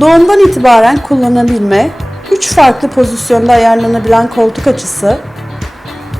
Doğumdan itibaren kullanabilme, 3 farklı pozisyonda ayarlanabilen koltuk açısı,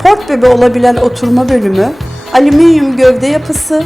port bebe olabilen oturma bölümü, alüminyum gövde yapısı,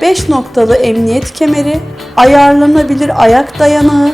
5 noktalı emniyet kemeri, ayarlanabilir ayak dayanağı,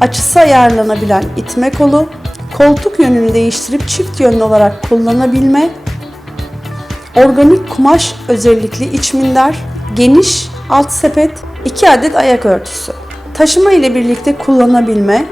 açısı ayarlanabilen itme kolu, koltuk yönünü değiştirip çift yönlü olarak kullanabilme, organik kumaş özellikli iç minder, geniş alt sepet, 2 adet ayak örtüsü. Taşıma ile birlikte kullanabilme,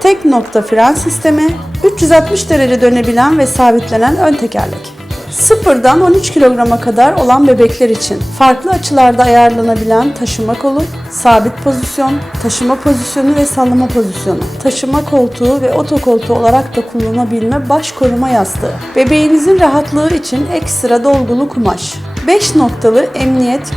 tek nokta fren sistemi, 360 derece dönebilen ve sabitlenen ön tekerlek. Sıfırdan 13 kilograma kadar olan bebekler için farklı açılarda ayarlanabilen taşıma kolu, sabit pozisyon, taşıma pozisyonu ve sallama pozisyonu, taşıma koltuğu ve otokoltuğu olarak da kullanabilme baş koruma yastığı, bebeğinizin rahatlığı için ekstra dolgulu kumaş, 5 noktalı emniyet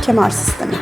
kemer sistemi.